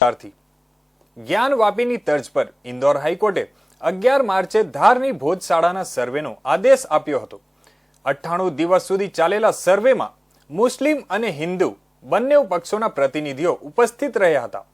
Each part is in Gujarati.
ત્યારથી જ્ઞાન વાપીની તર્જ પર ઇન્દોર હાઈકોર્ટે અગિયાર માર્ચે ધારની ભોજશાળાના સર્વેનો આદેશ આપ્યો હતો. અઠ્ઠાણું દિવસ સુધી ચાલેલા સર્વેમાં મુસ્લિમ અને હિન્દુ બંને પક્ષોના પ્રતિનિધિઓ ઉપસ્થિત રહ્યા હતા.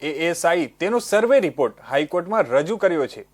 એએસઆઈ તેનો સર્વે રિપોર્ટ હાઈકોર્ટમાં રજૂ કર્યો છે,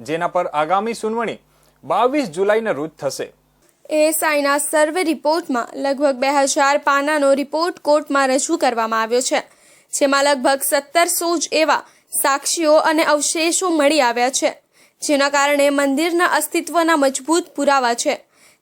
જેના પર આગામી સુનાવણી બાવીસ જુલાઈના રોજ થશે. એએસઆઈના સર્વે રિપોર્ટમાં લગભગ બે હજાર પાનાનો રિપોર્ટ કોર્ટમાં રજૂ કરવામાં આવ્યો છે. જેમાં લગભગ સત્તરસો જ એવા સાક્ષીઓ અને અવશેષો મળી આવ્યા છે, જેના કારણે મંદિરના અસ્તિત્વના મજબૂત પુરાવા છે,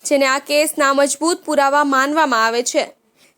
જેને આ કેસના મજબૂત પુરાવા માનવામાં આવે છે.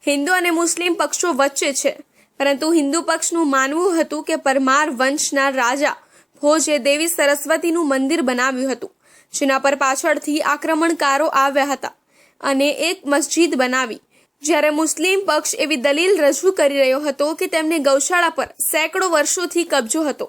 હિન્દુ અને મુસ્લિમ પક્ષો વચ્ચે છે, પરંતુ હિન્દુ પક્ષનું માનવું હતું કે પરમાર વંશના રાજા ભોજે દેવી સરસ્વતીનું મંદિર બનાવ્યું હતું, જેના પર પાછળથી આક્રમણકારો આવ્યા હતા અને એક મસ્જિદ બનાવી જ્યારે મુસ્લિમ પક્ષ એવી દલીલ રજૂ કરી રહ્યો હતો કે તેમને ગૌશાળા પર સેંકડો વર્ષોથી કબજો હતો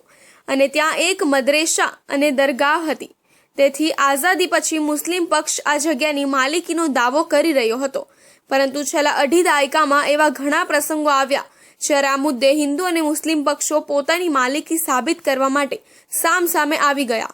અને ત્યાં એક મદરેસા અને દરગાહ હતી. તેથી આઝાદી પછી મુસ્લિમ પક્ષ આ જગ્યાની માલિકીનો દાવો કરી રહ્યો હતો. પરંતુ છેલ્લા અઢી દાયકામાં એવા ઘણા પ્રસંગો આવ્યા, જ્યારે આ મુદ્દે હિન્દુ અને મુસ્લિમ પક્ષો પોતાની માલિકી સાબિત કરવા માટે સામ સામે આવી ગયા.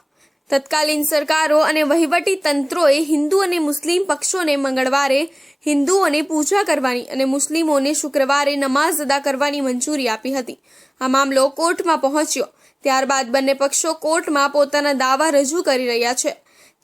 તત્કાલીન સરકારો અને વહીવટી તંત્રોએ હિન્દુ અને મુસ્લિમ પક્ષોને મંગળવારે હિન્દુઓને પૂજા કરવાની અને મુસ્લિમોને શુક્રવારે નમાઝ અદા કરવાની મંજૂરી આપી હતી આ મામલો કોર્ટમાં પહોંચ્યો ત્યારબાદ બંને પક્ષો કોર્ટમાં પોતાના દાવા રજૂ કરી રહ્યા છે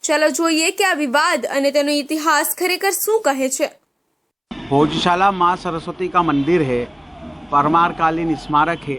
ચાલો જોઈએ કે આ વિવાદ અને તેનો ઇતિહાસ ખરેખર શું કહે છે भोजशाला माँ सरस्वती का मंदिर है परमार कालीन स्मारक है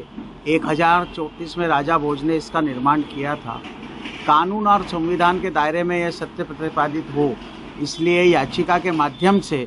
एक हजार चौंतीस में राजा भोज ने इसका निर्माण किया था कानून और संविधान के दायरे में यह सत्य प्रतिपादित हो इसलिए याचिका के माध्यम से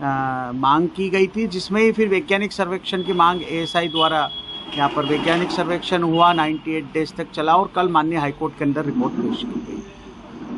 अ, मांग की गई थी जिसमें ही फिर वैज्ञानिक सर्वेक्षण की मांग एएसआई द्वारा यहाँ पर वैज्ञानिक सर्वेक्षण हुआ 98 डेज़ तक चला और कल माननीय हाईकोर्ट के अंदर रिपोर्ट पेश की गई।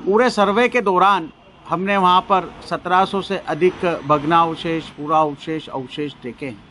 पूरे सर्वे के दौरान हमने वहाँ पर 1700 से अधिक भग्नावशेष पूरा अवशेष अवशेष देखे हैं।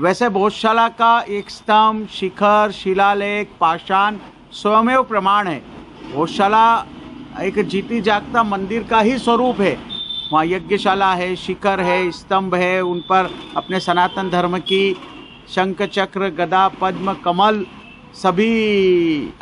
वैसे भोजशाला का एक स्तंभ शिखर शिलालेख पाषाण स्वयमेव प्रमाण है। भोजशाला एक जीती जागता मंदिर का ही स्वरूप है वहाँ यज्ञशाला है शिखर है स्तंभ है उन पर अपने सनातन धर्म की शंख चक्र गदा पद्म कमल सभी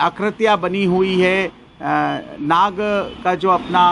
आकृतियाँ बनी हुई है अ, नाग का जो अपना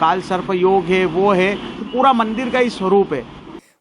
काल सर्प योग है वो है तो पूरा मंदिर का ही स्वरूप है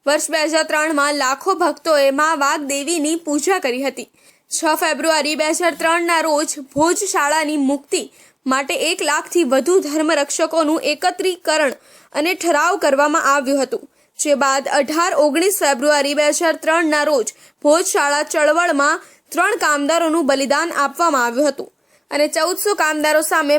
વર્ષ બે હજાર ત્રણમાં લાખો ભક્તોએ મા વાઘ દેવીની પૂજા કરી હતી છ ફેબ્રુઆરી બે હજાર ત્રણના રોજ ભોજ શાળાની મુક્તિ માટે એક લાખથી વધુ ધર્મરક્ષકોનું એકત્રીકરણ અને ઠરાવ કરવામાં આવ્યું હતું. જે બાદ અઢાર ઓગણીસ ફેબ્રુઆરી બે હજાર ત્રણના રોજ ભોજ શાળા ચળવળમાં ત્રણ કામદારોનું બલિદાન આપવામાં આવ્યું હતું અને ચૌદસો કામદારો સામે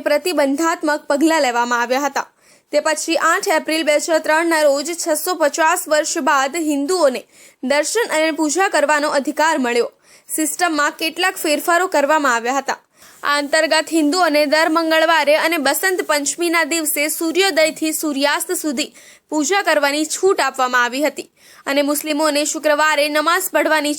પ્રતિબંધાત્મક પગલાં લેવામાં આવ્યા હતા. તે પછી આઠ એપ્રિલ બે હજાર ત્રણના રોજ છસો પચાસ વર્ષ બાદ હિન્દુઓને દર્શન અને પૂજા કરવાનો અધિકાર મળ્યો. સિસ્ટમમાં કેટલાક ફેરફારો કરવામાં આવ્યા હતા. આ અંતર્ગત હિન્દુઓને દર મંગળવારે અને બસંત પંચમીના દિવસે સૂર્યોદયથી સૂર્યાસ્ત સુધી પૂજા કરવાની છૂટ આપવામાં આવી હતી અને મુસ્લિમોને શુક્રવારે નમાઝ પઢવાની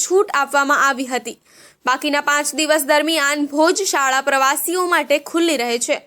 છૂટ આપવામાં આવી હતી બાકીના પાંચ દિવસ દરમિયાન ભોજ શાળા પ્રવાસીઓ માટે ખુલ્લી રહે છે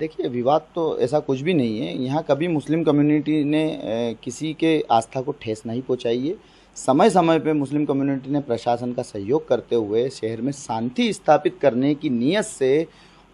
देखिए विवाद तो ऐसा कुछ भी नहीं है यहाँ कभी मुस्लिम कम्युनिटी ने अ, किसी के आस्था को ठेस नहीं पहुँचाई है समय समय पे मुस्लिम कम्युनिटी ने प्रशासन का सहयोग करते हुए शहर में शांति स्थापित करने की नीयत से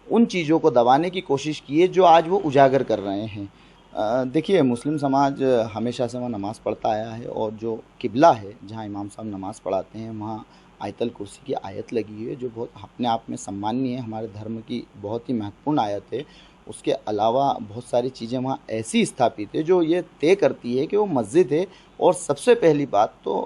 उन चीज़ों को दबाने की कोशिश की है जो आज वो उजागर कर रहे हैं। देखिए, मुस्लिम समाज हमेशा से वहाँ नमाज़ पढ़ता आया है और जो किबला है, जहाँ इमाम साहब नमाज़ पढ़ाते हैं, वहाँ आयतल कुर्सी की आयत लगी है, जो बहुत अपने आप में सम्माननीय है। हमारे धर्म की बहुत ही महत्वपूर्ण आयत है। उसके अलावा बहुत सारी चीज़ें वहाँ ऐसी स्थापित है जो ये तय करती है कि वो मस्जिद है और सबसे पहली बात तो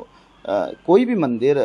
अ, कोई भी मंदिर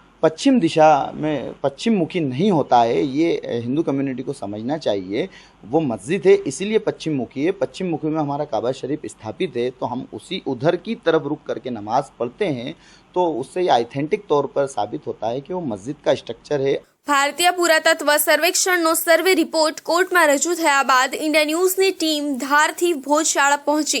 पश्चिम दिशा में पश्चिम मुखी नहीं होता है ये हिंदू कम्युनिटी को समझना चाहिए। वो मस्जिद है इसीलिए पश्चिम मुखी है। पश्चिम मुखी में हमारा काबा शरीफ स्थापित है तो हम उसी उधर की तरफ़ रुक करके नमाज़ पढ़ते हैं तो उससे ये ऑथेंटिक तौर पर साबित होता है कि वो मस्जिद का स्ट्रक्चर है। ભારતીય પુરાતત્વ સર્વેક્ષણનો સર્વે રિપોર્ટ કોર્ટમાં રજૂ થયા બાદ ઇન્ડિયા ન્યૂઝની ટીમ ધારથી ભોજશાળા પહોંચી.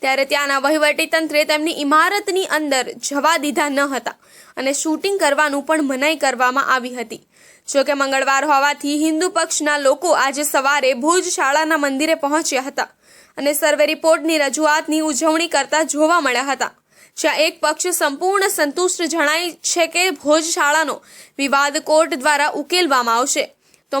ત્યારે ત્યાંના વહીવટી તંત્રે તેમની ઇમારતની અંદર જવા દીધા ન હતા અને શૂટિંગ કરવાનું પણ મનાઈ કરવામાં આવી હતી. જોકે મંગળવાર હોવાથી હિન્દુ પક્ષના લોકો આજે સવારે ભુજ શાળાના મંદિરે પહોંચ્યા હતા અને સર્વે રિપોર્ટની રજૂઆતની ઉજવણી કરતા જોવા મળ્યા હતા. જ્યાં એક પક્ષ સંપૂર્ણ સંતુષ્ટ જણાય છે કે ભોજશાળાનો વિવાદ કોર્ટ દ્વારા ઉકેલવામાં આવશે. તો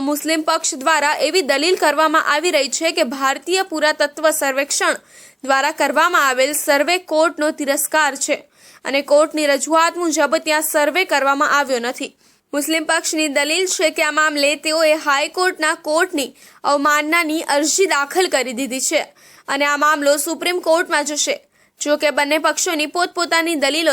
મુસ્લિમ પક્ષ દ્વારા એવી દલીલ કરવામાં આવી રહી છે કે ભારતીય પુરાતત્વ સર્વેક્ષણ દ્વારા કરવામાં આવેલ સર્વે કોર્ટનો તિરસ્કાર છે અને કોર્ટની રજૂઆત મુજબ ત્યાં સર્વે કરવામાં આવ્યો નથી. મુસ્લિમ પક્ષની દલીલ છે કે આ મામલે તેઓએ હાઈકોર્ટના કોર્ટની અવમાનનાની અરજી દાખલ કરી દીધી છે અને આ મામલો સુપ્રીમ કોર્ટમાં જશે. જો કે બંને પક્ષોની પોતપોતાની દલીલો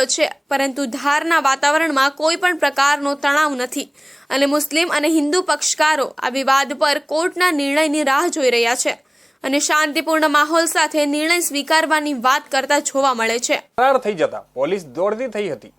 છે પરંતુ ધારના વાતાવરણમાં કોઈ પણ પ્રકારનો તણાવ નથી. અને મુસ્લિમ અને હિન્દુ પક્ષકારો આ વિવાદ પર કોર્ટના નિર્ણયની રાહ જોઈ રહ્યા છે અને શાંતિપૂર્ણ માહોલ સાથે નિર્ણય સ્વીકારવાની વાત કરતા જોવા મળે છે. થઈ જતા પોલીસ દોડતી થઈ હતી.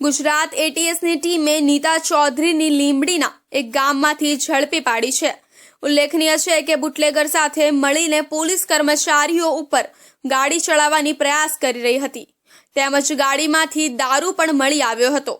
ગુજરાત એટીએસની ટીમે નીતા ચૌધરીની લીંબડીના એક ગામમાંથી ઝડપી પાડી છે. ઉલ્લેખનીય છે કે બુટલેગર સાથે મળીને પોલીસ કર્મચારીઓ ઉપર ગાડી ચલાવવાની પ્રયાસ કરી રહી હતી. તેમજ ગાડીમાંથી દારૂ પણ મળી આવ્યો હતો.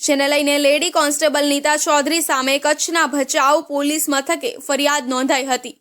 જેને લઈને લેડી કોન્સ્ટેબલ નીતા ચૌધરી સામે કચ્છના ભચાઉ પોલીસ મથકે ફરિયાદ નોંધાઈ હતી.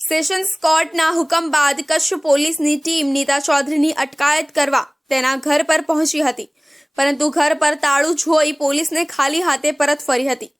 સેશન્સ કોર્ટના હુકમ બાદ કચ્છ પોલીસની ટીમ નીતા ચૌધરીની અટકાયત કરવા તેના ઘર પર પહોંચી હતી. પરંતુ ઘર પર તાળું જોઈ પોલીસને ખાલી હાથે પરત ફરી હતી.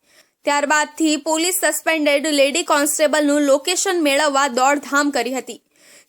ત્યારબાદથી પોલીસ સસ્પેન્ડેડ લેડી કોન્સ્ટેબલનું લોકેશન મેળવવા દોડધામ કરી હતી.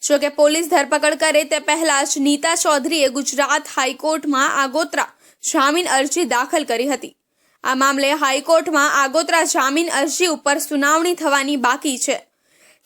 જો કે પોલીસ ધરપકડ કરે તે પહેલા જ નીતા ચૌધરીએ ગુજરાત હાઈકોર્ટમાં આગોતરા જામીન અરજી દાખલ કરી હતી. આ મામલે હાઈકોર્ટમાં આગોતરા જામીન અરજી ઉપર સુનાવણી થવાની બાકી છે.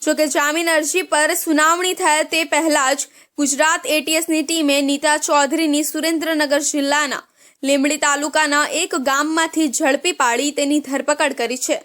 જોકે જામીન અરજી પર સુનાવણી થાય તે પહેલા જ ગુજરાત એટીએસની ટીમે નીતા ચૌધરીની સુરેન્દ્રનગર જિલ્લાના લીંબડી તાલુકાના એક ગામમાંથી ઝડપી પાડી તેની ધરપકડ કરી છે.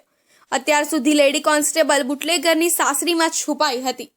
અત્યાર સુધી લેડી કોન્સ્ટેબલ બુટલેગરની સાસરીમાં છુપાઈ હતી.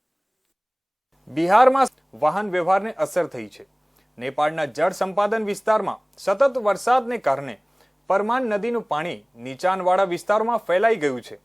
બિહારમાં વાહન વ્યવહારને અસર થઈ છે. નેપાળના જળ સંપાદન વિસ્તારમાં સતત વરસાદને કારણે પરમાન નદીનું પાણી નીચાણવાળા વિસ્તારોમાં ફેલાઈ ગયું છે.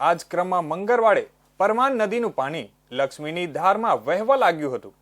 આ જ ક્રમમાં મંગળવારે પરમાન નદીનું પાણી લક્ષ્મીની ધારમાં વહેવા લાગ્યું હતું.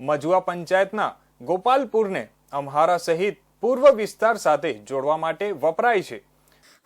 મજુઆ પંચાયતના ગોપાલપુરને અમહારા સહિત પૂર્વ વિસ્તાર સાથે જોડવા માટે વપરાય છે.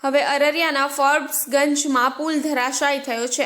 હવે અરરિયાના ફોર્બ્સગંજમાં પુલ ધરાશાય થયો છે.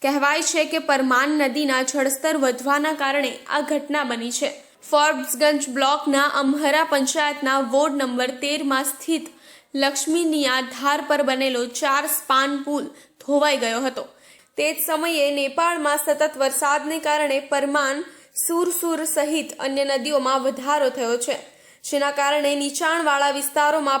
કહેવાય છે કે પરમાન નદીના જળસ્તર વધવાના કારણે આ ઘટના બની છે. ફોર્બ્સગંજ બ્લોકના અમહરા પંચાયતના વોર્ડ નંબર તેરમાં સ્થિત લક્ષ્મીનિયા ધાર પર બનેલો ચાર સ્પાન પુલ ધોવાઈ ગયો હતો. તે જ સમયે નેપાળમાં સતત વરસાદને કારણે પરમાન સુરસુર સહિત અન્ય નદીઓમાં વધારો થયો છે. જેના કારણે નીચાણવાળા વિસ્તારોમાં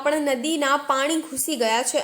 પણ નદીના પાણી ઘૂસી ગયા છે.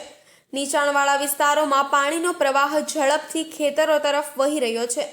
નીચાણવાળા વિસ્તારોમાં પાણીનો પ્રવાહ ઝડપથી ખેતરો તરફ વહી રહ્યો છે.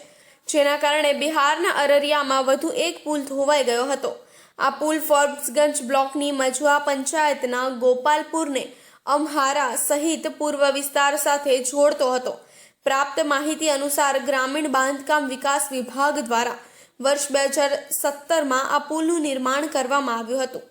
જેના કારણે બિહારના અરરિયામાં વધુ એક પુલ ધોવાઈ ગયો હતો. આ પુલ ફોર્બ્સગંજ બ્લોકની મજુઆ પંચાયતના ગોપાલપુરને અમહારા સહિત પૂર્વ વિસ્તાર સાથે જોડતો હતો. પ્રાપ્ત માહિતી અનુસાર ગ્રામીણ બાંધકામ વિકાસ વિભાગ દ્વારા વર્ષ બે હજાર સત્તરમાં આ પુલનું નિર્માણ કરવામાં આવ્યું હતું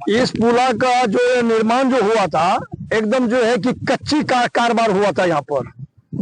इस पुला का जो निर्माण जो हुआ था एकदम जो है कि कच्ची का, कारोबार हुआ था यहाँ पर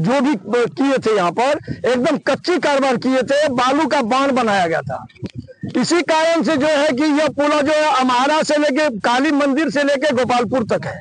जो भी किए थे यहाँ पर एकदम कच्ची कारोबार किए थे बालू का बांध बनाया गया था इसी कारण से जो है कि यह पुला जो है अमारा से लेके काली मंदिर से लेके गोपालपुर तक है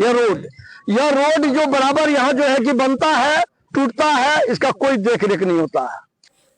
यह रोड यह रोड जो बराबर यहाँ जो है कि बनता है टूटता है इसका कोई देख रेख नहीं होता है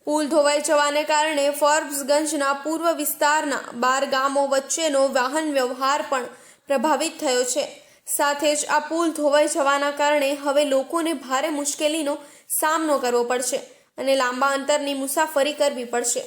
પુલ ધોવાઈ જવાને કારણે ફોર્બ્સગંજના પૂર્વ વિસ્તારના બાર ગામો વચ્ચેનો વાહન વ્યવહાર પણ પ્રભાવિત થયો છે. સાથે જ આ પુલ ધોવાઈ જવાના કારણે હવે લોકોને ભારે મુશ્કેલીનો સામનો કરવો પડશે અને લાંબા અંતરની મુસાફરી કરવી પડશે.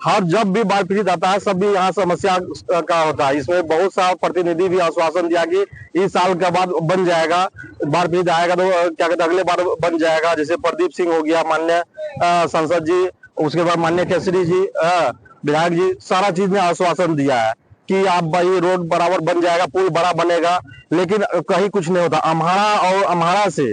हर जब भी बाढ़ पीड़ित आता है सब भी यहाँ समस्या का होता है इसमें बहुत सा प्रतिनिधि भी आश्वासन दिया कि इस साल के बाद बन जाएगा बाढ़ पीड़ित आएगा तो क्या कहते हैं अगले बार बन जाएगा जैसे प्रदीप सिंह हो गया मान्य अ, सांसद जी उसके बाद मान्य केसरी जी अ, विधायक जी सारा चीज में आश्वासन दिया है कि आप भाई रोड बराबर बन जाएगा पुल बड़ा बनेगा लेकिन कहीं कुछ नहीं होता अम्हारा और अम्हारा से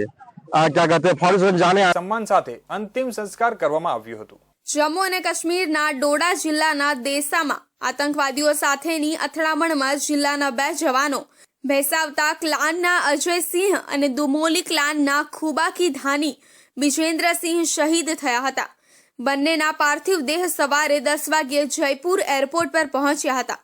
अ, क्या कहते हैं फॉरेस्ट जाने સન્માન સાથે અંતિમ સંસ્કાર કરવામાં આવ્યું હતું જમ્મુ અને કાશ્મીરના ડોડા જિલ્લાના દેસામાં આતંકવાદીઓ સાથેની અથડામણમાં જિલ્લાના બે જવાનો ભેસાવતા ક્લાનના અજયસિંહ અને દુમોલી ક્લાનના ખુબાકી ધાની બિજેન્દ્રસિંહ શહીદ થયા હતા. બંનેના પાર્થિવ દેહ સવારે દસ વાગ્યે જયપુર એરપોર્ટ પર પહોંચ્યા હતા.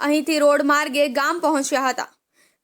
અહીંથી રોડ માર્ગે ગામ પહોંચ્યા હતા.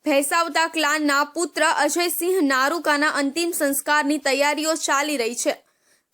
ભેસાવતા ક્લાનના પુત્ર અજયસિંહ નારુકાના અંતિમ સંસ્કારની તૈયારીઓ ચાલી રહી છે.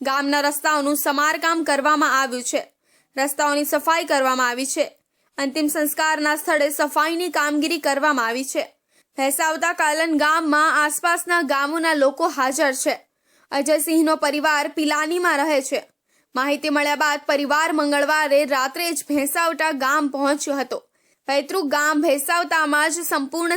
ગામના રસ્તાઓનું સમારકામ કરવામાં આવ્યું છે. રસ્તાઓની સફાઈ કરવામાં આવી છે. અંતિમ સંસ્કારના સ્થળે સફાઈની કામગીરી કરવામાં આવી છે. ભેસાવતા કાલન ગામમાં આસપાસના ગામોના લોકો હાજર છે. અજયસિંહનો પરિવાર પિલાનીમાં રહે છે. માહિતી મળ્યા બાદ પરિવાર મંગળવારે રાત્રે જ ભેંસાવટા ગામ પહોંચ્યો હતો. પૈતૃક ગામ ભેંસાવતામાં જ સંપૂર્ણ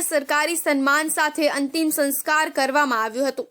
સરકારી સન્માન સાથે અંતિમ સંસ્કાર કરવામાં આવ્યું હતું.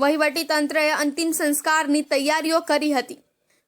વહીવટી તંત્રએ અંતિમ સંસ્કારની તૈયારીઓ કરી હતી.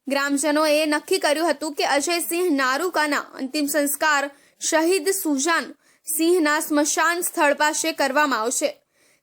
ગ્રામજનોએ નક્કી કર્યું હતું કે અજયસિંહ નારુકાના અંતિમ સંસ્કાર શહીદ સુજાન સિંહના સ્મશાન સ્થળ પાસે કરવામાં આવશે.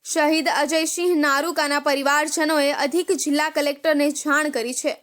શહીદ અજયસિંહ નારુકાના પરિવારજનોએ અધિક જિલ્લા કલેક્ટરને જાણ કરી છે.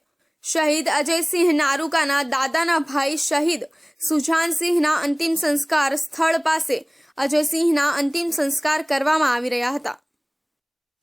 શહીદ અજયસિંહ નારુકાના દાદાના ભાઈ શહીદ સુજાનસિંહના અંતિમ સંસ્કાર સ્થળ પાસે અજયસિંહના અંતિમ સંસ્કાર કરવામાં આવી રહ્યા હતા.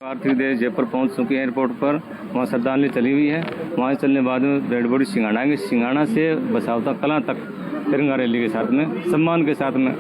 पार्थिव देह जयपुर पहुँच चुके हैं एयरपोर्ट पर। वहाँ श्रद्धांजलि चली हुई है। वहाँ से चलने बाद में रेड बॉडी सिंगाना आएँगे। सिंगाना से बसावता कला तक तिरंगा रैली के साथ में सम्मान के साथ में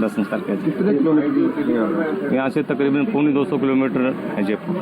दस संस्कार कहते यहाँ? से तकरीबन पौने दो सौ किलोमीटर है जयपुर।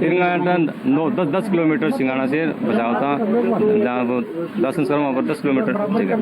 तिरंगा यात्रा नौ दस दस किलोमीटर सिंगाना से बसावता जहाँ वो दस संस्कार वहाँ पर दस किलोमीटर जगह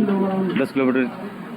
दस किलोमीटर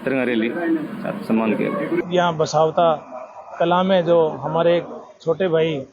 तिरंगा रैली साथ सम्मान के यहाँ बसावता कला में जो हमारे छोटे भाई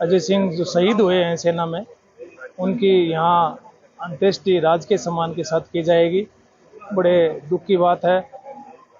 अजय सिंह जो शहीद हुए हैं सेना में, उनकी यहाँ अंत्येष्टि राज के सम्मान के साथ की जाएगी। बड़े दुख की बात है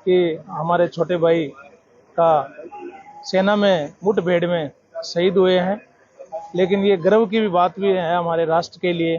कि हमारे छोटे भाई का सेना में, मुठभेड़ में शहीद हुए हैं। लेकिन ये गर्व की भी बात भी है हमारे राष्ट्र के लिए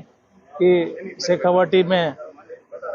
कि शेखावटी में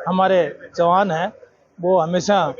हमारे जवान हैं। वो हमेशा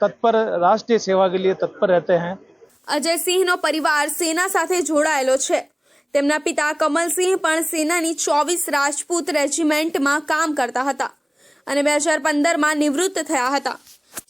तत्पर राष्ट्रीय सेवा के लिए तत्पर रहते हैं। અજયસિંહનો પરિવાર સેના સાથે જોડાયેલો છે. તેમના પિતા કમલસિંહ પણ સેનાની ચોવીસ રાજપૂત રેજિમેન્ટમાં કામ કરતા હતા અને બે હજાર પંદરમાં નિવૃત્ત થયા હતા.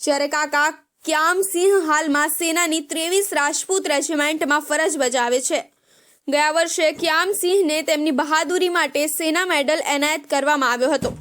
જ્યારે કાકા ક્યામસિંહ હાલમાં સેનાની ત્રેવીસ રાજપૂત રેજિમેન્ટમાં ફરજ બજાવે છે. ગયા વર્ષે ક્યામસિંહને તેમની બહાદુરી માટે સેના મેડલ એનાયત કરવામાં આવ્યો હતો.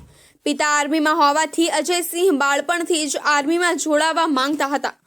પિતા આર્મીમાં હોવાથી અજયસિંહ બાળપણથી જ આર્મીમાં જોડાવા માંગતા હતા.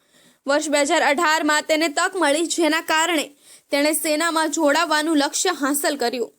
વર્ષ બે હજાર અઢારમાં તેને તક મળી, જેના કારણે તેણે સેનામાં જોડાવાનું લક્ષ્ય હાંસલ કર્યું.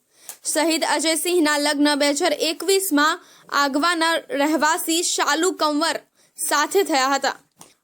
શહીદ અજયસિંહના લગ્ન બે હજાર એકવીસમાં આગવાના રહેવાસી શાલુ કંવર સાથે થયા હતા.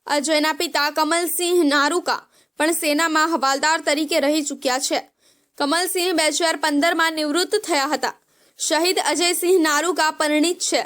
અજયના પિતા કમલસિંહ નારુકા પણ સેનામાં હવાલદાર તરીકે રહી ચૂક્યા છે. કમલસિંહ બે હજાર પંદરમાં નિવૃત્ત થયા હતા. શહીદ અજયસિંહ નારુકા પરિણીત છે.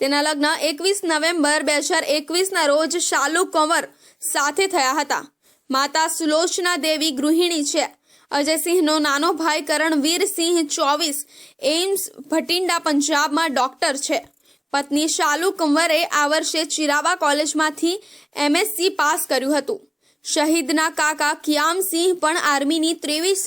તેના લગ્ન એકવીસ નવેમ્બર બે હજાર એકવીસના રોજ શાલુ કંવર સાથે થયા હતા. માતા સુલોચના દેવી ગૃહિણી છે. અજયસિંહનો નાનો ભાઈ કરણવીર સિંહ ચોવીસ, એઇમ્સ ભટિંડા પંજાબમાં ડોક્ટર છે. પત્ની શાલુ કંવરે આ વર્ષે ચિરાવા કોલેજમાંથી એમએસસી પાસ કર્યું હતું. શહીદના કાકા કિયામસિંહ પણ આર્મીની ત્રેવીસ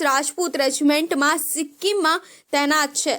રાજપૂત રેજિમેન્ટમાં સિક્કિમમાં તૈનાત છે.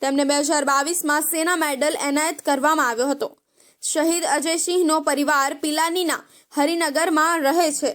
તેમને બે હજાર બાવીસમાં સેના મેડલ એનાયત કરવામાં આવ્યો હતો. શહીદ અજયસિંહનો પરિવાર પિલાનીના હરિનગરમાં રહે છે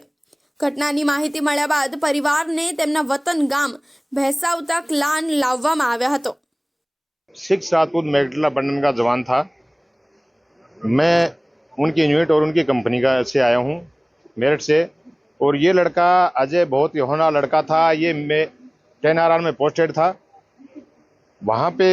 ઘટનાની માહિતી મળ્યા બાદ પરિવારને તેમના વતન ગામ ભેસાવતા ક્લાન લાવવામાં આવ્યા હતો सिक्स राजपूत मेडला बंडन का जवान था मैं उनकी यूनिट और उनकी कंपनी का से आया हूँ मेरठ से और ये लड़का अजय बहुत ही होना लड़का था ये मैं टेन आर में पोस्टेड था वहाँ पे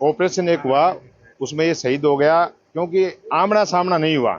ऑपरेशन एक हुआ उसमें ये शहीद हो गया क्योंकि आमना सामना नहीं हुआ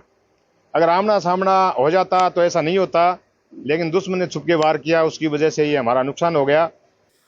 अगर आमना सामना हो जाता तो ऐसा नहीं होता लेकिन दुश्मन ने छुप के वार किया उसकी वजह से ये हमारा नुकसान हो गया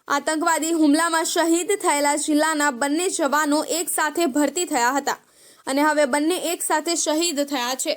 આતંકવાદી હુમલામાં શહીદ થયેલા જિલ્લાના બંને જવાનો એક સાથે ભરતી થયા હતા અને હવે બંને એક સાથે શહીદ થયા છે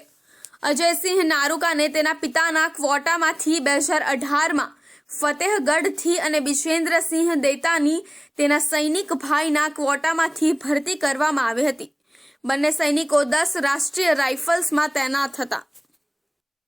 અજયસિંહ નારુકાને તેના પિતાના ક્વોટામાંથી બે હજાર અઢારમાં ફતેહગઢથી અને બિશેન્દ્રસિંહ દેતાની તેના સૈનિક ભાઈના ક્વોટામાંથી ભરતી કરવામાં આવી હતી બંને સૈનિકો દસ રાષ્ટ્રીય રાઇફલ્સમાં તૈનાત હતા.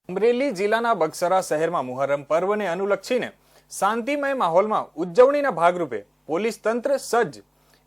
અમરેલી જિલ્લાના બક્સરા શહેરમાં મુહર્રમ પર્વને અનુલક્ષીને શાંતિમય માહોલમાં ઉજવણીના ભાગરૂપે પોલીસ તંત્ર સજ્જ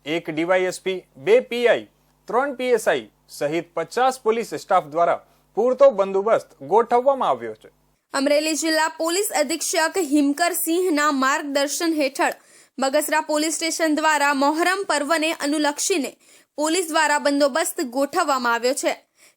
એક ડીવાયએસપી બે પીઆઈ ત્રણ પીએસઆઈ સહિત પચાસ પોલીસ સ્ટાફ દ્વારા પૂરતો બંદોબસ્ત ગોઠવવામાં આવ્યો છે. અમરેલી જિલ્લા પોલીસ અધિક્ષક હિમકર સિંહના માર્ગદર્શન હેઠળ બગસરા પોલીસ સ્ટેશન દ્વારા મોહરમ પર્વને અનુલક્ષીને પોલીસ દ્વારા બંદોબસ્ત ગોઠવવામાં આવ્યો છે.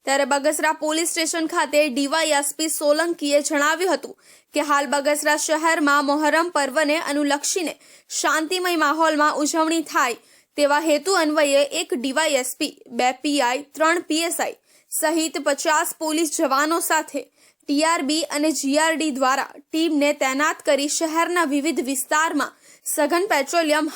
ત્યારે બગસરા પોલીસ સ્ટેશન ખાતે ડીવાયએસપી સોલંકીએ જણાવ્યું હતું કે હાલ બગસરા શહેરમાં મોહરમ પર્વને અનુલક્ષીને શાંતિમય માહોલમાં ઉજવણી થાય તેવા હેતુ અન્વયે એક ડીવાયએસપી, બે પીઆઈ, ત્રણ પીએસઆઈ સહિત પચાસ પોલીસ જવાનો સાથે ટીઆરબી અને જીઆરડી દ્વારા ટીમને તૈનાત કરી શહેરના વિવિધ વિસ્તારમાં સઘન પેટ્રોલિયમ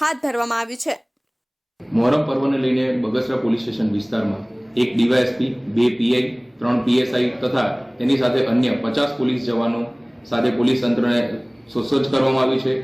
હાથ ધરવામાં આવ્યું છે. મોહરમ પર્વને લઈને બગસરા પોલીસ સ્ટેશન વિસ્તારમાં એક ડીવાયએસપી, બે પીઆઈ, ત્રણ પીએસઆઈ તથા તેની સાથે અન્ય પચાસ પોલીસ જવાનો સાથે પોલીસ તંત્રને સુસજ્જ કરવામાં આવ્યું છે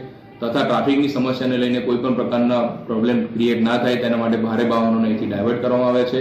તથા ટ્રાફિકની સમસ્યાને લઈને કોઈ પણ પ્રકારના પ્રોબ્લેમ ક્રિએટ ના થાય તેના માટે ભારે વાહનોને અહીંથી ડાયવર્ટ કરવામાં આવે છે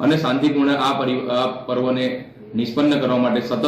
અને શાંતિપૂર્ણ આ પરિ, આ પર્વને નિષ્પન્ન કરવા માટે સતત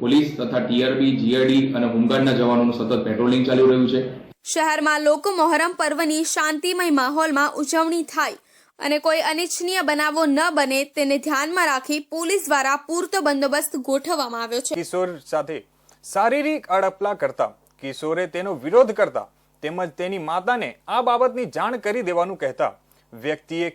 પોલીસ તથા ટીઆરબી, જીઆરડી અને હોમગાર્ડના જવાનોનું સતત પેટ્રોલિંગ ચાલી રહ્યું છે. શહેરમાં લોકો મોહરમ પર્વની શાંતિમય માહોલમાં ઉજવણી થાય અને કોઈ અનિચ્છનીય બનાવો ન બને તેને ધ્યાનમાં રાખી પોલીસ દ્વારા પૂરતો બંદોબસ્ત ગોઠવવામાં આવ્યો છે. કિશોર સાથે શારીરિક અડપલા કરતા, કિશોરે તેનો વિરોધ કરતા તેમજ તેની માતાને આ બાબતની જાણ કરી દેવાનું કહેતા વ્યક્તિએ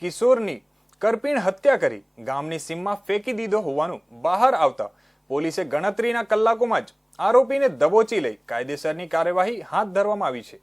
કિશોરની કરપીણ હત્યા કરી ગામની સીમમાં ફેંકી દીધો હોવાનું બહાર આવતા પોલીસે ગણતરીના કલાકોમાં જ આરોપીને દબોચી લઈ કાયદેસરની કાર્યવાહી હાથ ધરવામાં આવી છે.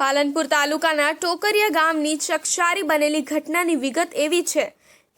પાલનપુર તાલુકાના ટોકરિયા ગામની ચકચારી બનેલી ઘટનાની વિગત એવી છે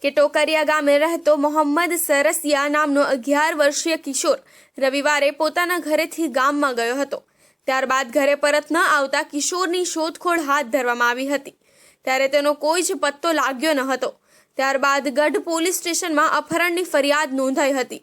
કે ટોકરિયા ગામે રહેતો મોહમ્મદ સરસિયા નામનો અગિયાર વર્ષીય કિશોર રવિવારે પોતાના ઘરેથી ગામમાં ગયો હતો. ત્યારબાદ ઘરે પરત ન આવતા કિશોરની શોધખોળ હાથ ધરવામાં આવી હતી. ત્યારે તેનો કોઈ જ પત્તો લાગ્યો ન હતો. ત્યારબાદ ગઢ પોલીસ સ્ટેશનમાં અપહરણની ફરિયાદ નોંધાઈ હતી.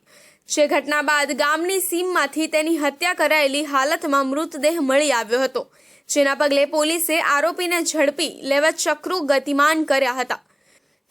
જે ઘટના બાદ ગામની સીમમાંથી તેની હત્યા કરાયેલી હાલતમાં મૃતદેહ મળી આવ્યો હતો. જેના પગલે પોલીસે આરોપીને ઝડપી લેવા ચક્રુ ગતિમાન કર્યા હતા.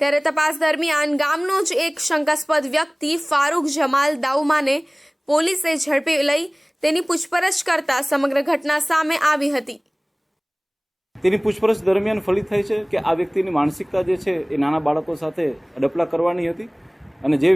ત્યારે તપાસ દરમિયાન ગામનો જ એક શંકાસ્પદ વ્યક્તિ ફારૂક જમાલ દાઉમાને પોલીસે ઝડપી લઈ તેની પૂછપરછ કરતા સમગ્ર ઘટના સામે આવી હતી. તેની પૂછપરછ દરમિયાન ફલિત થઈ છે કે આ વ્યક્તિની માનસિકતા જે છે એ નાના બાળકો સાથે અડપલા કરવાની હતી અને જે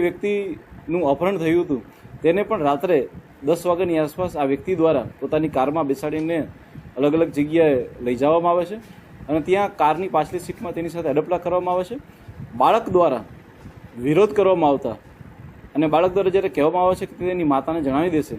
વ્યક્તિનું અપહરણ થયું હતું. તેને પણ રાત્રે દસ વાગ્યાની આસપાસ આ વ્યક્તિ દ્વારા પોતાની કારમાં બેસાડીને અલગ અલગ જગ્યાએ લઈ જવામાં આવે છે અને ત્યાં કારની પાછલી સીટમાં તેની સાથે અડપલા કરવામાં આવે છે. બાળક દ્વારા વિરોધ કરવામાં આવતા અને બાળક દ્વારા જ્યારે કહેવામાં આવે છે કે તેની માતાને જણાવી દેશે,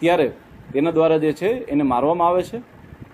ત્યારે તેના દ્વારા જે છે એને મારવામાં આવે છે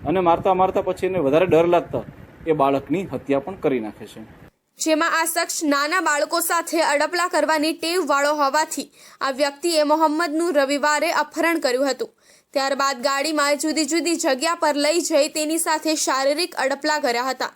અને મારતા મારતા પછી એને વધારે ડર લાગતા એ બાળકની હત્યા પણ કરી નાખે છે. જેમાં આ શખ્સ નાના બાળકો સાથે અડપલા કરવાની ટેવ વાળો હોવાથી આ વ્યક્તિએ મોહમ્મદનું રવિવારે અપહરણ કર્યું હતું. ત્યારબાદ ગાડીમાં જુદી જુદી જગ્યા પર લઈ જઈ તેની સાથે શારીરિક અડપલા કર્યા હતા.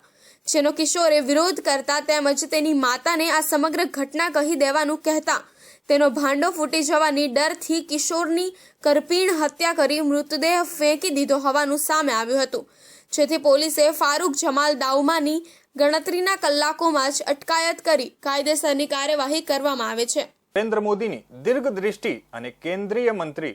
જેનો કિશોરે વિરોધ કરતા તેમજ તેની માતાને આ સમગ્ર ઘટના કહી દેવાનું કહેતા તેનો ભાંડો ફૂટી જવાની ડરથી કિશોરની કરપીણ હત્યા કરી મૃતદેહ ફેંકી દીધો હોવાનું સામે આવ્યું હતું. જેથી પોલીસે ફારૂક જમાલ દાઉમાની ગણતરીના કલાકોમાં જ અટકાયત કરી કાયદેસરની કાર્યવાહી કરવામાં આવે છે. નરેન્દ્ર મોદીની દીર્ઘદ્રષ્ટિ અને કેન્દ્રીય મંત્રી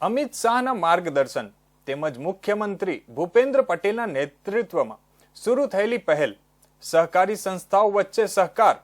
અમિત શાહના માર્ગદર્શન તેમજ મુખ્યમંત્રી ભૂપેન્દ્ર પટેલના નેતૃત્વમાં શરૂ થયેલી પહેલ, સહકારી સંસ્થાઓ વચ્ચે સહકાર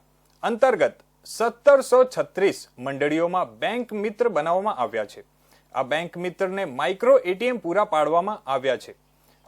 અંતર્ગત સત્તરસો છત્રીસ મંડળીઓમાં બેંક મિત્ર બનાવવામાં આવ્યા છે. આ બેંક મિત્રને માઇક્રો એટીએમ પૂરા પાડવામાં આવ્યા છે.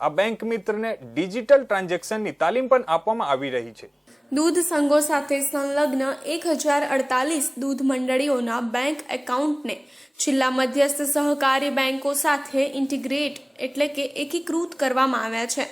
આ બેંક મિત્રને ડિજિટલ ટ્રાન્ઝેક્શનની તાલીમ પણ આપવામાં આવી રહી છે. દૂધ સંઘો સાથે સંલગ્ન એક હજાર અડતાલીસ દૂધ મંડળીઓના બેંક એકાઉન્ટને જિલ્લા મધ્યસ્થ સહકારી બેંકો સાથે ઇન્ટિગ્રેટ એટલે કે એકીકૃત કરવામાં આવ્યા છે.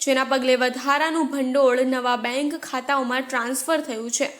જેના પગલે વધારાનું ભંડોળ નવા બેંક ખાતાઓમાં ટ્રાન્સફર થયું છે.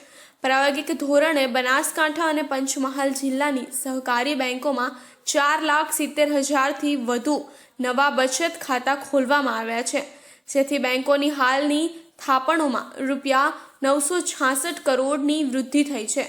પ્રાયોગિક ધોરણે બનાસકાંઠા અને પંચમહાલ જિલ્લાની સહકારી બેંકોમાં ચાર લાખ સિત્તેર હજારથી વધુ નવા બચત ખાતા ખોલવામાં આવ્યા છે. જેથી બેંકોની હાલની થાપણોમાં રૂપિયા નવસો છાસઠ કરોડની વૃદ્ધિ થઈ છે.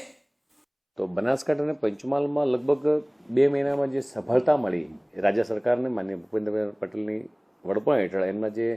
તો બનાસકાંઠા અને પંચમહાલમાં લગભગ બે મહિનામાં જે સફળતા મળી રાજ્ય સરકારને માન્ય ભૂપેન્દ્રભાઈ પટેલની વડપણ હેઠળ એમના જે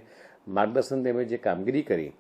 માર્ગદર્શન તેમજ જે કામગીરી કરી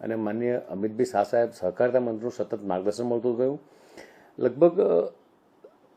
અને માન્ય અમિતભાઈ શાહ સાહેબ સહકારિતા મંત્રીનું સતત માર્ગદર્શન મળતું ગયું. લગભગ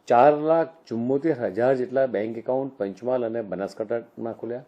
ચાર લાખ ચુમ્મોતેર હજાર જેટલા બેંક એકાઉન્ટ પંચમહાલ અને બનાસકાંઠામાં ખોલ્યા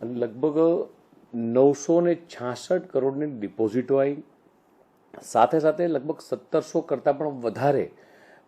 અને લગભગ નવસો ને છાસઠ કરોડની ડિપોઝિટો આવી સાથે સાથે લગભગ સત્તરસો કરતાં પણ વધારે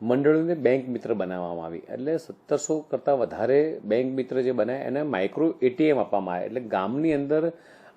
મંડળીઓને બેંક મિત્ર બનાવવામાં આવી. એટલે સત્તરસો કરતાં વધારે બેંક મિત્ર જે બનાવ્યા એને માઇક્રો એટીએમ આપવામાં આવે. એટલે ગામની અંદર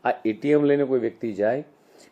આ એટીએમ લઈને કોઈ વ્યક્તિ જાય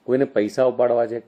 કોઈને પૈસા ઉપાડવા છે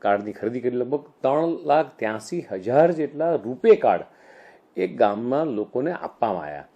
કાર્ડની ખરીદી કરી લગભગ ત્રણ લાખ ત્યાંસી હજાર જેટલા રૂપે કાર્ડ એ ગામના લોકોને આપવામાં આવ્યા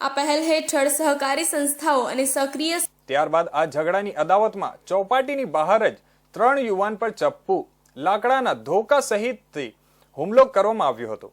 આ પહેલ હેઠળ સહકારી સંસ્થાઓ અને સક્રિય ત્યારબાદ આ ઝઘડાની અદાવતમાં ચોપાટીની બહાર જ ત્રણ યુવાન પર ચપ્પુ લાકડાના ધોકા સહિતથી હુમલો કરવામાં આવ્યો હતો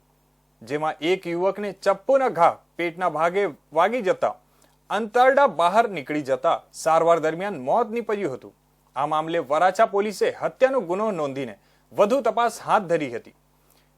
જેમાં એક યુવકને ચપ્પુના ઘા પેટના ભાગે વાગી જતા અંતરડા બહાર નીકળી જતા સારવાર દરમિયાન મોત નીપજ્યું હતું. આ મામલે વરાછા પોલીસે હત્યાનો ગુનો નોંધીને વધુ તપાસ હાથ ધરી હતી.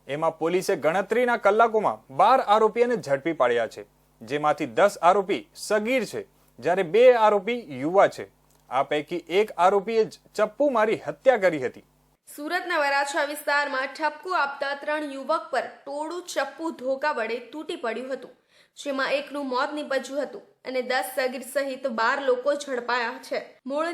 એમાં પોલીસે ગણતરીના કલાકોમાં બાર આરોપીઓને ઝડપી પાડ્યા છે, જેમાંથી દસ આરોપી સગીર છે, જ્યારે બે આરોપી યુવા છે. આ પૈકી એક આરોપીએ ચપ્પુ મારી હત્યા કરી હતી. સુરતના વરાછા વિસ્તારમાં ઠપકો આપતા ત્રણ યુવક પર ટોળું ચપ્પુ ધોકા વડે તૂટી પડ્યું હતું. જેમાં એકનું મોત નીપજ્યું હતું અને દસ સગીર સહિત બાર લોકો ઝડપાયા છે. મૂળ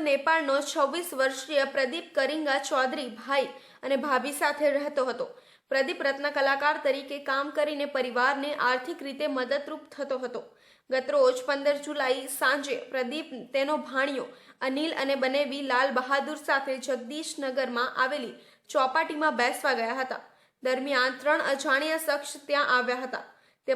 નેપાળનો છવ્વીસ વર્ષીય પ્રદીપ કરિંગા ચૌધરી ભાઈ અને ભાભી સાથે રહેતો હતો. પ્રદીપ રત્ન કલાકાર તરીકે કામ કરીને પરિવારને આર્થિક રીતે મદદરૂપ થતો હતો. ગતરોજ પંદર જુલાઈ સાંજે પ્રદીપ તેનો ભાણિયો, અનિલ અને બનેવી લાલ બહાદુર સાથે જગદીશનગરમાં આવેલી ચોપાટીમાં બેસવા ગયા હતા. દરમિયાન ત્રણ અજાણ્યા શખ્સ ત્યાં આવ્યા હતા. તે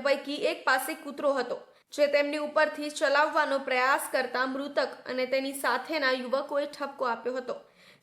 પૈકી એક પાસે કૂતરો હતો, જે તેમની ઉપરથી ચલાવવાનો પ્રયાસ કરતા મૃતક અને તેની સાથેના યુવકોએ ઠપકો આપ્યો હતો,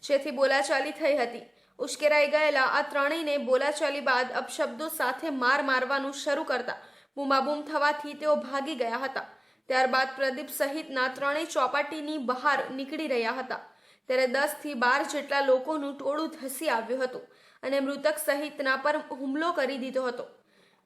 જેથી બોલાચાલી થઈ હતી. ઉશ્કેરાઈ ગયેલા આ ત્રણેયને બોલાચાલી બાદ અપશબ્દો સાથે માર મારવાનું શરૂ કરતા બૂમાબૂમ થવાથી તેઓ ભાગી ગયા હતા. ત્યારબાદ પ્રદીપ સહિતના ત્રણેય ચોપાટીની બહાર નીકળી રહ્યા હતા. ત્યારે દસથી બાર જેટલા લોકોનું ટોળું ધસી આવ્યું હતું અને મૃતક સહિતના પર હુમલો કરી દીધો હતો.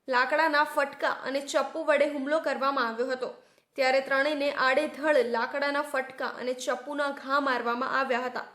લાકડાના ફટકા અને ચપ્પુ વડે હુમલો કરવામાં આવ્યો હતો. ત્યારે ત્રણેયને આડેધડ લાકડાના ફટકા અને ચપ્પુના ઘા મારવામાં આવ્યા હતા.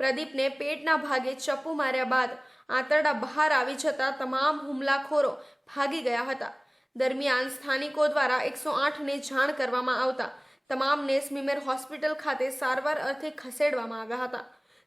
પ્રદીપને પેટના ભાગે ચપ્પુ માર્યા બાદ આંતરડા બહાર આવી જતા તમામ હુમલાખોરો ભાગી ગયા હતા. દરમિયાન સ્થાનિકો દ્વારા એકસો આઠને જાણ કરવામાં આવતા તમામને સ્મીમેર હોસ્પિટલ ખાતે સારવાર અર્થે ખસેડવામાં આવ્યા હતા.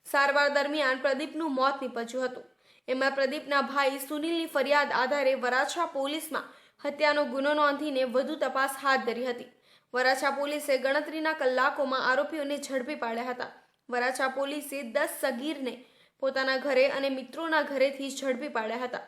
સારવાર દરમિયાન પ્રદીપનું મોત નીપજ્યું હતું. એમાં પ્રદીપના ભાઈ સુનિલની ફરિયાદ આધારે વરાછા પોલીસમાં હત્યાનો ગુનો નોંધીને વધુ તપાસ હાથ ધરી હતી. વરાછા પોલીસે ગણતરીના કલાકોમાં આરોપીઓને ઝડપી પાડ્યા હતા. વરાછા પોલીસે દસ સગીરને પોતાના ઘરે અને મિત્રોના ઘરેથી ઝડપી પાડ્યા હતા.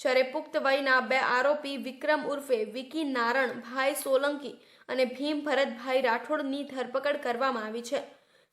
જ્યારે પુખ્ત વયના બે આરોપી વિક્રમ ઉર્ફે વિકી નારણ, ભાઈ સોલંકી અને ભીમ ભરતભાઈ રાઠોડની ધરપકડ કરવામાં આવી છે.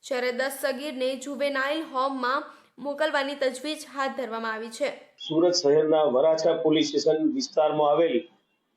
જ્યારે દસ સગીરને જુવેનાઇલ હોમમાં મોકલવાની તજવીજ હાથ ધરવામાં આવી છે. સુરત શહેરના વરાછા પોલીસ સ્ટેશન વિસ્તારમાં આવેલ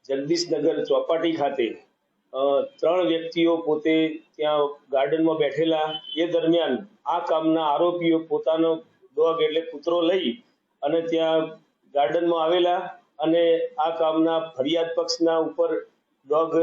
જગદીશનગર ચોપાટી ખાતે ત્રણ વ્યક્તિઓ પોતે ત્યાં ગાર્ડનમાં બેઠેલા. એ દરમિયાન આ કામના આરોપીઓ પોતાનો ડોગ એટલે કૂતરો લઈ અને ત્યાં ગાર્ડનમાં આવેલા અને આ કામના ફરિયાદ પક્ષના ઉપર ડોગ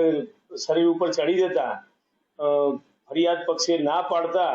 શરીર ઉપર ચડી જતા ફરિયાદ પક્ષે ના પાડતા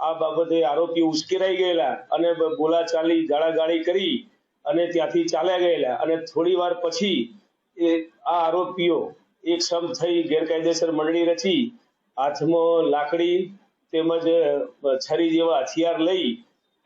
આ બાબતે આરોપી ઉશ્કેરાઈ ગયેલા અને બોલાચાલી, ગાળાગાળી કરી અને ત્યાંથી ચાલ્યા ગયેલા. અને થોડી વાર પછી એ આ આરોપીઓ એક સમ થઈ ગેરકાયદેસર મંડળી રચી, હાથમાં લાકડી તેમજ છરી જેવા હથિયાર લઈ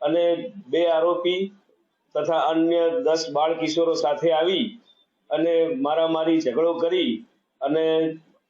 અને બે આરોપી તથા અન્ય દસ બાળ કિશોરો સાથે આવી અને મારામારી ઝઘડો કરી અને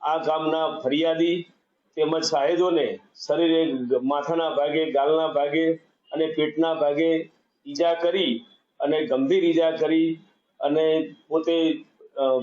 આ ગામના ફરિયાદી તેમજ સાહેદોને શરીરે માથાના ભાગે, ગાલના ભાગે અને પેટના ભાગે ઈજા કરી અને ગંભીર ઈજા કરી અને પોતે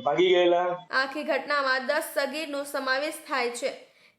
ભાગી ગયેલા. આખી ઘટનામાં દસ સગીરનો સમાવેશ થાય છે.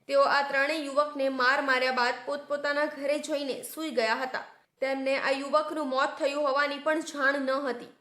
તેઓ આ ત્રણેય યુવકને માર માર્યા બાદ પોતપોતાના ઘરે જઈને સૂઈ ગયા હતા. તેમને આ યુવકનું મોત થયું હોવાની પણ જાણ ન હતી.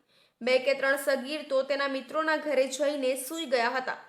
બે કે ત્રણ સગીર તો તેના મિત્રોના ઘરે જઈને સૂઈ ગયા હતા.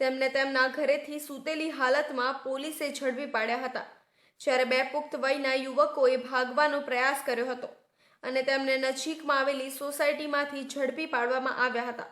તેમને તેમના ઘરેથી સૂતેલી હાલતમાં પોલીસે ઝડપી પાડ્યા હતા. જ્યારે બે પુખ્ત વયના યુવકોએ ભાગવાનો પ્રયાસ કર્યો હતો અને તેમને નજીકમાં આવેલી સોસાયટીમાંથી ઝડપી પાડવામાં આવ્યા હતા.